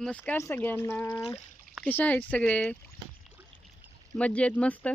नमस्कार सगळ्यांना. कसे आहेत सगळे? मज्जेत मस्त?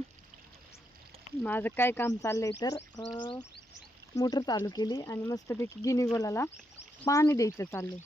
माझं काय काम चाललंय तर अं, मोटर चालू केली आणि मस्तपैकी गिनी गोलाला पाणी द्यायचं चाललंय.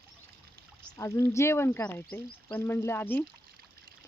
अजून जेवण करायचं आहे पण म्हणलं आधी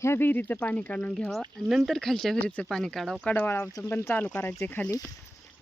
ह्या विहिरीचं पाणी काढून घ्यावं नंतर खालच्या विहिरीचं पाणी काढावं. कडवाळाचं पण चालू करायचं आहे खाली.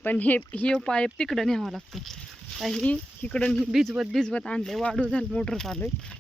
पण हे ही पाईप तिकडं न्यावं लागतं. ही इकडून ही भिजवत भिजवत आणले वाढू झालं मोटर चालू आहे.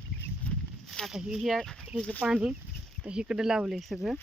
आता ही ह्या हे जे पाणी तर इकडं लावलं आहे सगळं.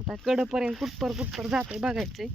आता कडंपर्यंत कुठपर कुठपर जाते आहे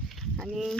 आणि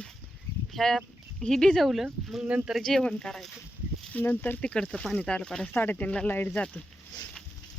ह्या ही भिजवलं मग नंतर जेवण करायचं. नंतर तिकडचं पाणी चालू करायचं साडेतीनला लाइट जाते.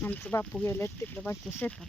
आमचं बापू गेले तिकडं वाटतं शेतात.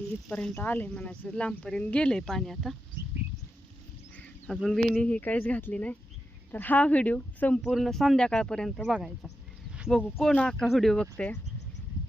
इथपर्यंत इथपर्यंत आले म्हणायचं लांबपर्यंत गेलंय पाणी आता. अजून विणी ही काहीच घातली नाही. तर हा व्हिडिओ संपूर्ण संध्याकाळपर्यंत बघायचा. बघू कोण अख्खा व्हिडिओ बघते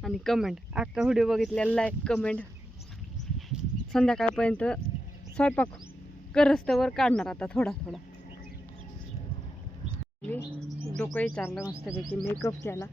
आणि कमेंट अख्खा व्हिडिओ बघितलेला लाईक कमेंट संध्याकाळपर्यंत स्वयंपाक करस्तवर काढणार आता थोडा थोडा. मी डोकं विचारलं मस्तपैकी मेकअप केला.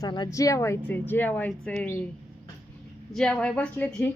चला जेवायचंय जेवायचंय. जेवाय बसलेत ही.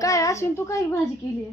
काय असेल तू काही भाजी केली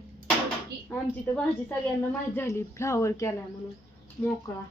आमची तर भाजी सगळ्यांना माहीत झाली फ्लावर केलाय म्हणून. मोकळा.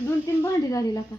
दोन तीन भांडी झाली का?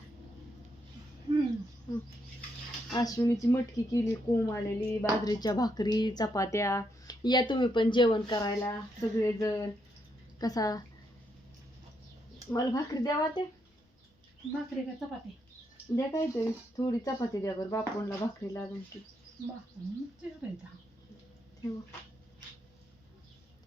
अश्विनीची मटकी केली कोंब आलेली बाजरीच्या भाकरी चपात्या. या तुम्ही पण जेवण करायला सगळेजण. कसा? मला भाकरी द्यावा ते. भाकरी का चपाती? द्या काय ते? थोडी चपाती द्या बरं बापूंला भाकरी लागून ती. ठेवा.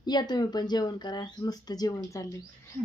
या तुम्ही पण जेवण करा असं मस्त जेवण चाललंय.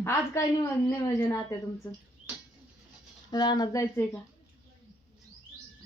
आज काय निव नियोजन आता तुमचं? रानात जायचंय का?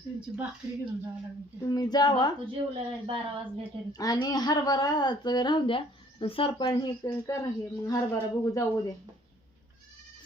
त्यांची भाकरी घेऊन जावं लागेल तुम्ही जावा. जेवला बारा वाजले तरी. आणि हरभराचं राहू द्या. सरपण हे क- करा हे. मग हरभरा बघू जाऊ द्या.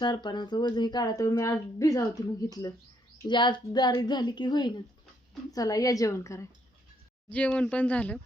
सरपणाचं वज हे काढा तर मी आज भिजावते मग घेतलं म्हणजे आज दारी झाली की होईना. चला या जेवण करा. जेवण पण झालं.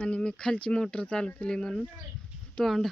आणि मी खालची मोटर चालू केली म्हणून. तोंड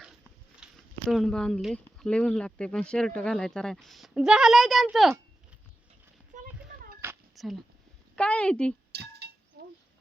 तोंड बांधले. लिहून लागते पण शर्ट घालायचा राय. झालंय त्यांचं. चला. काय आहे ती?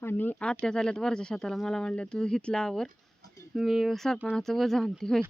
आणि आत्या चालल्यात वरच्या शेताला मला म्हणल्या तू हितला आवर. मी सरपणाचं वज आणते होय.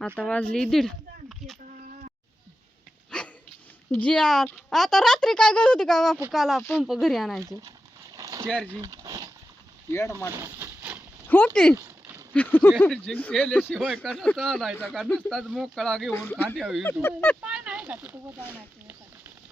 आता वाजली दीड. जी यार आता रात्री काय गरज होती का बापू काला पंप घरी आणायचे? चार्जिंग केल्याशिवाय कसा चालायचा का नुसताच मोकळा घेऊन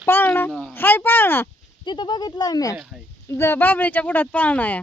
पाळणा. नाही. हाय पाळणा. तिथं बघितलाय मी. हाय, हाय. ज- बाबळीच्या पुढ्यात पाळणा या.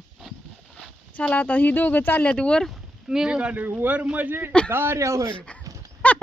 चला आता ही दोघं चालल्यात वर. मी निघाली. वर. म्हणजे दार्यावर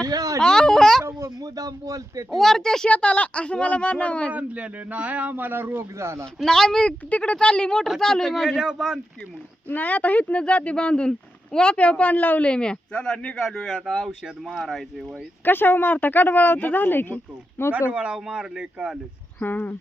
हे आहो. मुदाम बोलते ती. वरच्या शेताला असं मला कोण माहिती बांधलेलं? नाही आम्हाला रोग झाला. नाही मी तिकडे चालली मोटर चालू आहे तिथं माझी. गेल्यावर बांध की मग. नाही आता हिथनं जाते बांधून. वाप्यावर पाणी लावलंय मी चला निघालोय आता औषध मारायचे वाईट कशावर मारता? कडवळाव तर झालंय की. कडवळाव मारले कालच. हा.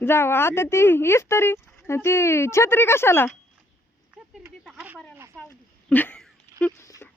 जावा आता ती हीच तरी ती छत्री कशाला?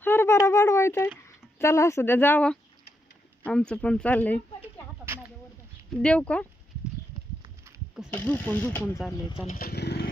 हरभरा वाढवायचा चला असू द्या जावा. आमचं पण चाललंय. देऊ का? कसं झोपून झोपून चाललंय. चला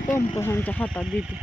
पंप ह्यांच्या हातात देते.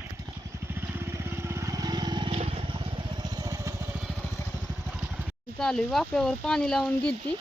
चालू आहे. वाफ्यावर पाणी लावून गेली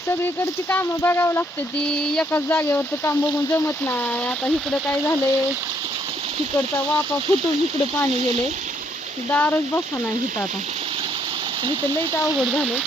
सगळीकडची कामं बघावं लागते ती. एकाच जागेवरचं काम बघून जमत नाही. आता इकडं काय झालंय? तिकडचा वाफा फुटून इकडं पाणी गेले दारच बसा नाही इथं आता. इथं लईच अवघड झालं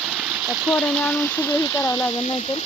त्या खोऱ्याने आणून सगळं हे करावं लागेल नाहीतर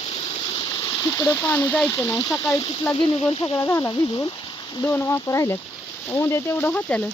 तिकडं पाणी जायचं नाही. सकाळी तिथला गिनीगोर सगळा झाला भिजवून. दोन वाफ राहिल्यात. उद्या तेवढं होत्यालं.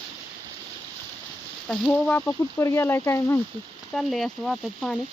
हो बापा कुठपर गेलाय काय माहिती. चाललंय असं वाटत पाणी.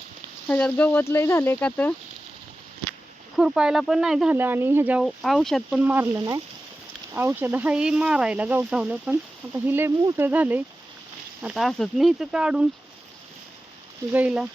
ह्याच्यात गवत लय झाले का तर खुरपायला पण नाही झालं आणि ह्याच्या औषध पण मारलं नाही. औषध हाही मारायला गवतावलं पण. आता हि लय मोठं झालंय. आता असंच न्यायचं काढून. गाईला.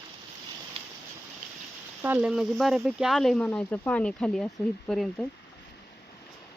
चाललंय म्हणजे बऱ्यापैकी आलंय म्हणायचं पाणी खाली असं इथपर्यंत.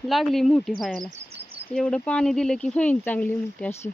लागली मोठी व्हायला. एवढं पाणी दिलं की होईन चांगली मोठी अशी.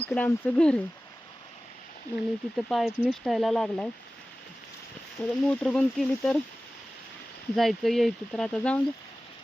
तिकडं आमचं घर आहे. आणि तिथं पाईप निष्ठायला लागलाय. आता मोटर बंद केली तर जायचं यायचं तर आता जाऊन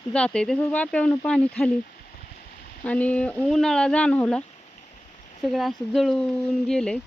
जात आहे तसं वाप्यावनं पाणी खाली. आणि उन्हाळा जाणवला. सगळं असं जळून गेलंय.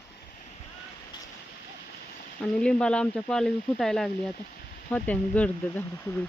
आणि लिंबाला आमच्या पाले फुटायला लागली आता. होत्या गर्द झाडं सगळी.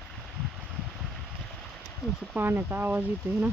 असं पाण्याचा आवाज येतोय ना.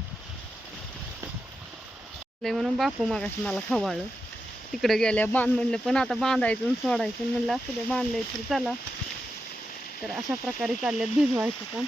म्हणून बापू मागाशी मला खवाळलं. तिकडे गेल्या बांध म्हणलं पण आता बांधायचं सोडायचं म्हणलं असं दे बांधलंय तर चला. तर अशा प्रकारे चालल्यात भिजवायचं काम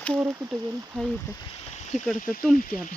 खोरं कुठं गेलं? हा इथं. तिकडचं तुमची आता.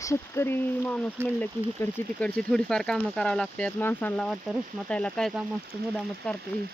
शेतकरी माणूस म्हणलं की इकडची तिकडची थोडीफार कामं करावं लागतात. माणसांना वाटतं रसमतायला काय काम असतं मुदामत करते.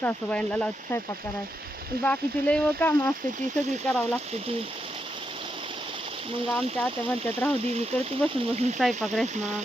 सासूबाईंना लावते स्वयंपाक करायला. पण बाकीची लय व कामं असते ती सगळी करावं लागते ती. मग आमच्या आत्या म्हणतात राहू दे मी करते. बसून बसून स्वयंपाक रेशमा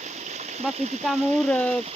बाकीची कामं उरक.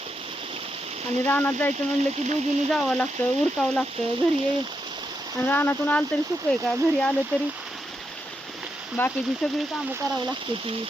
आणि रानात जायचं म्हणलं की दोघींनी जावं लागतं उरकावं लागतं घरी ये. आणि रानातून आलं तरी सुख आहे का? घरी आलं तरी. बाकीची सगळी कामं करावं लागते ती.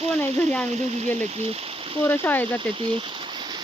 कोण आहे घरी? आम्ही दोघी गेलं की. पोरं शाळेत जाते ती.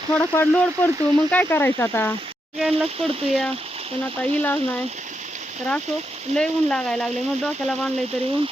थोडाफार लोड पडतो. मग काय करायचं आता? सगळ्यांनाच पडतो या पण आता इलाज नाही. तर असो लय ऊन लागायला लागले मग डोक्याला बांधलंय तरी ऊन.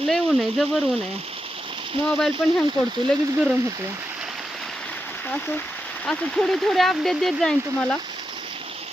लय ऊन आहे जबर ऊन आहे. मोबाईल पण हँग पडतो लगेच गरम होतो असं असं थोडी थोडी अपडेट देत जाईन तुम्हाला.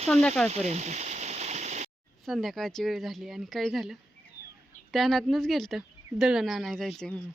संध्याकाळपर्यंत. संध्याकाळची वेळ झाली आणि काय झालं? त्यानातनंच गेलं तर दळण आणाय आहे म्हणून.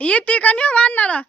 येते का नाही आणणारा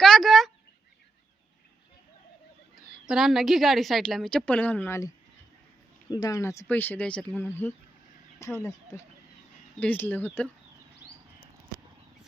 का ग? पण अण्णा घे गाडी साईडला मी चप्पल घालून आली. दळणाचं पैसे द्यायच्यात म्हणून ही ठेवलं होतं भिजलं होतं.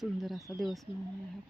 सुंदर असा दिवस म्हणून आहे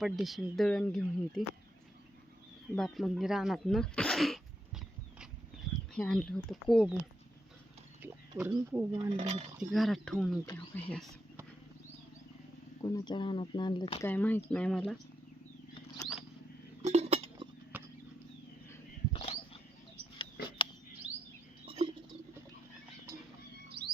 पड्डेशी दळण घेऊन येते. बाप मग रानातनं हे आणलं होतं कोबू. वरून कोबू आणलं होतं. ते घरात ठेवून येते हे असं. कोणाच्या रानातनं आणलं काय माहीत नाही मला.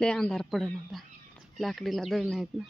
लय अंधार पडन होता लाकडीला दळण आहेत ना.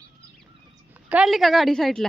काढली का गाडी साईडला?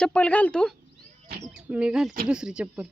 चप्पल घाल तू. मी घालते दुसरी चप्पल.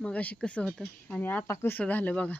मग अशी कसं होतं? आणि आता कसं झालं बघा.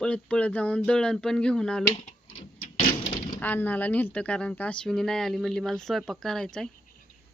पळत पळत जाऊन दळण पण घेऊन आलो. अन्नाला नेलतं कारण का अश्विनी नाही आली म्हणली मला स्वयंपाक करायचा आहे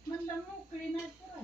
म्हणलं मोकळी नाही पुरायची दिसणार.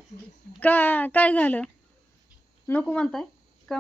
का काय झालं? नको म्हणताय? का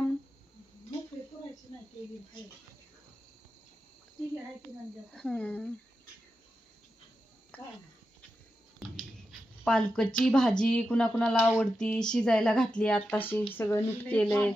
पालकची भाजी कुणा कुणाला आवडती शिजायला घातली आत्ताशी सगळं नीट लय केलंय.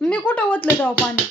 मी कुठं ओतलं तेव्हा पाणी?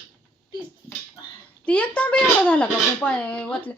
ती एक तांबे एवढा झाला का? पाणी ओतलं.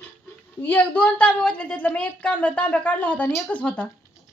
एक दोन तांबे ओतले त्यातलं मी एक तांब्या तांब्या काढला होता आणि एकच होता.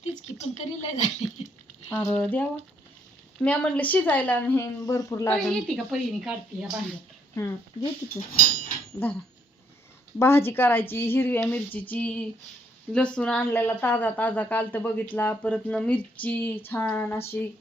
तीच की पण तरी लय झाली. अरे देवा. मी म्हणलं शिजायला आणि हे भरपूर पळी लागेल. येते का? पळीने काढते या भांड्यात. हं, देते की. धरा. भाजी करायची हिरव्या मिरचीची लसूण आणलेला ताजा ताजा काल तर बघितला परत न मिरची छान अशी.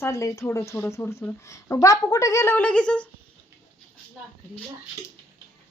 चाललंय थोडं थोडं थोडं थोडं. बापू कुठे गेलं हो लगेचच? लाकडीला.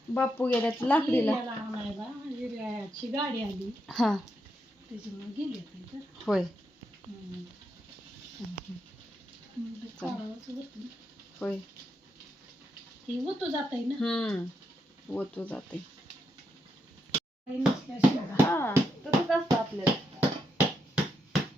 बापू गेल्यात लाकडीला. हिऱ्याला आणायला हिऱ्याची गाडी आली. हा. त्याच्यामुळे गेली आता इथं. होय. हम्म. होतं. होय. ती होतो जात आहे ना. हम्म. ओतू जाते काही नसल्याशिवाय हा तसंच असतं आपल्याला.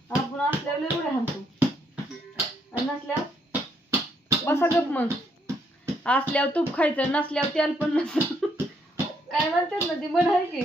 आपण असल्यावर लय उड्या हाणतो. आणि नसल्यावर बसा गप मग. असल्यावर तूप खायचं नसल्यावर तेल पण नसतं. काय म्हणतात ना ती म्हण आहे की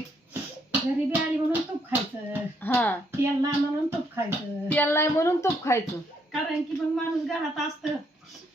गरिबी आली म्हणून तूप खायचं. हा. तेल नाही म्हणून तूप खायचं. तेल नाही म्हणून तूप खायचं. कारण की मग माणूस घरात असतं.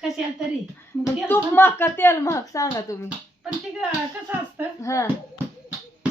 कशाला तरी. मग तेल तूप महाग का तेल महाग सांगा तुम्ही. पण ते ग- कसं असतं? हा.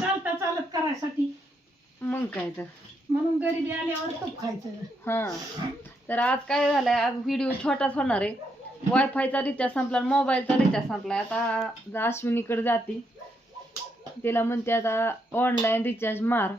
चालता चालत करायसाठी. मग काय तर. म्हणून गरिबी आल्यावर तूप खायचं. हा. तर आज काय झालंय? आज व्हिडिओ छोटाच होणार आहे. वायफायचा रिचार्ज संपला मोबाईलचा रिचार्ज संपलाय आता अश्विनीकडे जाते. तिला म्हणते आता ऑनलाईन रिचार्ज मार.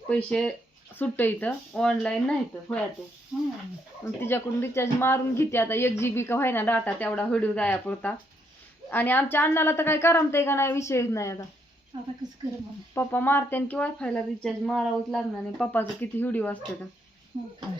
पैसे सुट्ट इथं ऑनलाईन नाही तर होय ते हं. मग तिच्याकडून रिचार्ज मारून घेते. आता एक जी बी का व्हायना डाटा तेवढा व्हिडिओ जायापुरता. आणि आमच्या अण्णाला तर काय करमतंय का नाही विषयच नाही आता. आता कसं कर पप्पा मारते की वायफायला रिचार्ज मारावंच लागणार नाही. पप्पाचं किती व्हिडिओ असते मग काय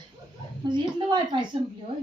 म्हणजे इथलं वायफाय संपले होय.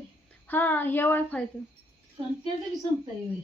हा हे वायफायचं पण त्याचं बी संपतंय होय.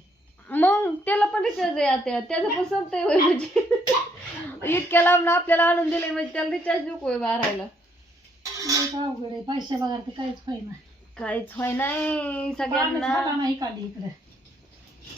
मग त्याला पण रिचार्ज आहे आता. त्याचं पण संपतंय होय म्हणजे इतक्या लांब आपल्याला आणून दिले म्हणजे त्याला रिचार्ज नको आहे मारायला. लय का अवघड आहे. पैशा बघा तर काहीच फायदा काहीच होय नाही पाणीच सगळ्यांना. मला नाही काढली इकडे.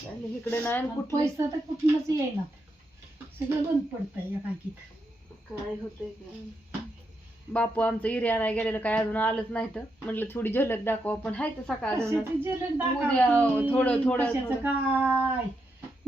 आणि इकडे नाही आणि आणि कुठं? पैसा तर कुठूनच येईना. सगळं बंद पडतंय एकाकीत. काय होतंय काय बापू आमचं एरिया नाही गेलेलं काय अजून आलंच नाही तर. म्हटलं थोडी झलक दाखवा पण हाय तर सकाळ कशाची जलक उद्या दाखवती? थोडं- थोडं- कशाचं थोडं. काय?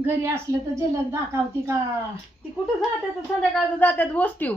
घरी असलं तर जलक दाखवती का? ती कुठं जातात संध्याकाळचं जातात वस्तीव.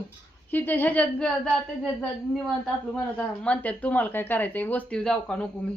हिथे ह्याच्यात ग- जाते ते जा- निवांत आपलं म्हणत आहे. म्हणतात तुम्हाला काय करायचंय? वस्तीव जाऊ का नको मी?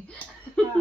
हा.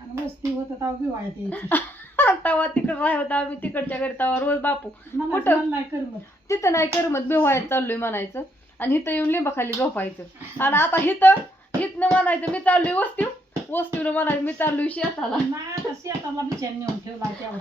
आणि वस्ती होत तेव्हा बिवाळ्यात यायची तवा तिकडं राहत आम्ही तिकडच्या घरी तवा रोज बापू. मला कुठं? नाही करमत. तिथं नाही करमत बेवायत चाललोय म्हणायचं. आणि हिथं येऊन लिंबाखाली झोपायचं. आणि आता हिथं हिथनं म्हणायचं मी चाललोय वस्तीव. वस्तीवनं म्हणायचं मी चाललोय शेताला.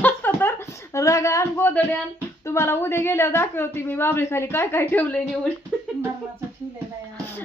असं तर रगान गोदड्यान तुम्हाला उद्या गेल्यावर दाखवते मी बाबळी खाली काय काय ठेवलंय आहे.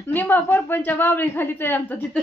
निमा परपंच्या बाबळी खालीच आहे आमचं तिथं.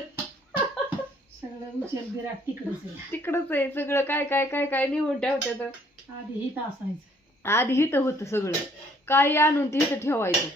तिकडच आहे. सगळं काय काय काय काय निवडून ठेवतात आधी हित असायचं. आधी हिथं होतं सगळं. काही आणून ते हिथं ठेवायचं.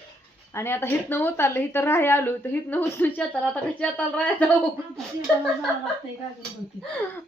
आणि आता हिथनं उतरलं हिथं राही आलो तर हिथनं उचलून शेताला आता काय शेताला राहायचं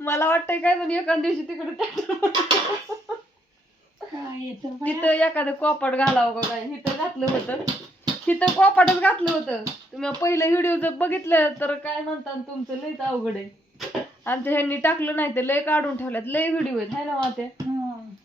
मला वाटतंय काय पण एका दिवशी तिकडे तिथं एखादं कोपाट घालावं का काय? हिथं घातलं होतं. हिथं कोपाटच घातलं होतं. तुम्ही पहिलं व्हिडिओ जर बघितलं तर काय म्हणता तुमचं लयच अवघड आहे. आमच्या ह्यांनी टाकलं नाही तर लय काढून ठेवल्यात. लय व्हिडिओ आहेत हाय ना मात्या?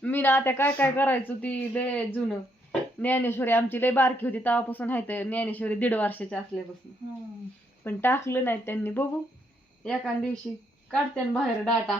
मी ना आता काय काय करायचो ती लय जुनं. ज्ञानेश्वरी आमची लय बारकी होती तेव्हापासून आहे तर ज्ञानेश्वरी दीड वर्षाची असल्यापासून. पण टाकलं नाही त्यांनी बघू. एका दिवशी काढते ना बाहेर डाटा.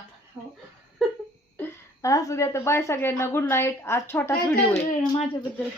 असू द्या तर बाय सगळ्यांना गुड नाईट. आज छोटाच व्हिडिओ आहे. माझ्याबद्दल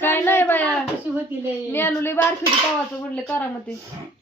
काय नाही बाया. कशी होती लय ज्ञानू लय बारकी होती तेव्हाच म्हणलं करा मग ते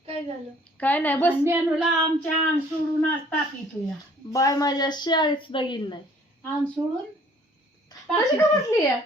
काय झालं? काय नाही बस. मेनूला आमच्या अंग सोडून आज टाकी तुया बाय माझ्या शाळेत सुद्धा गेली नाही. अंग सोडून कशी का बसली आहे?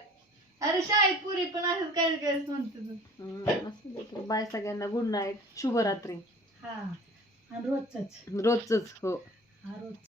अरे शाळेत पुरी पण असं काय काय म्हणते हम्म, असू दे तर. बाय सगळ्यांना. Good night. शुभरात्री. हा. आणि रोजच रोजच हो. हा रोजच